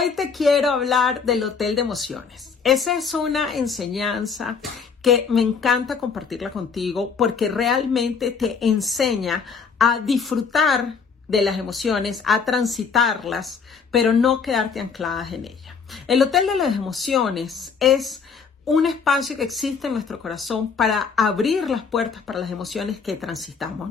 Hoy te quiero hablar del hotel de emociones. Esa es una enseñanza que me encanta compartirla contigo porque realmente te enseña a disfrutar de las emociones, a transitarlas, pero no quedarte ancladas en ellas. El hotel de las emociones es un espacio que existe en nuestro corazón para abrir las puertas para las emociones que transitamos.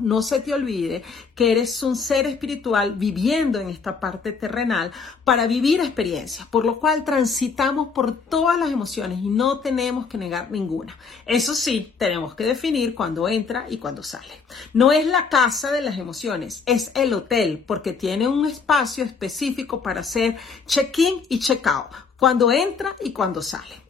No se te olvide que eres un ser espiritual viviendo en esta parte terrenal para vivir experiencias, por lo cual transitamos por todas las emociones y no tenemos que negar ninguna. Eso sí, tenemos que definir cuándo entra y cuándo sale. No es la casa de las emociones, es el hotel porque tiene un espacio específico para hacer check-in y check-out cuando entra y cuando sale.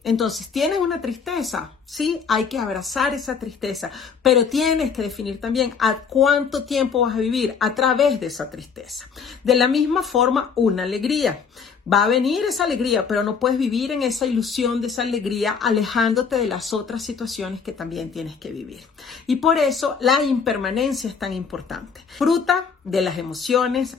Entonces, tienes una tristeza, sí, hay que abrazar esa tristeza, pero tienes que definir también a cuánto tiempo vas a vivir a través de esa tristeza. De la misma forma, una alegría. Va a venir esa alegría, pero no puedes vivir en esa ilusión de esa alegría alejándote de las otras situaciones que también tienes que vivir. Y por eso la impermanencia es tan importante. Fruta de las emociones,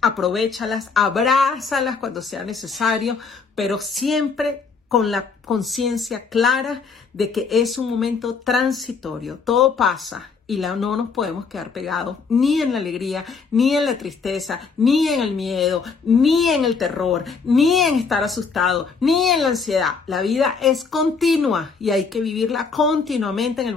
aprovechalas, abrázalas cuando sea necesario, pero siempre con la conciencia clara de que es un momento transitorio. Todo pasa y no nos podemos quedar pegados ni en la alegría, ni en la tristeza, ni en el miedo, ni en el terror, ni en estar asustado, ni en la ansiedad. La vida es continua y hay que vivirla continuamente en el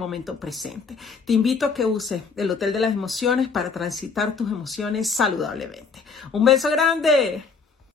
momento presente. Te invito a que uses el Hotel de las Emociones para transitar tus emociones saludablemente. Un beso grande.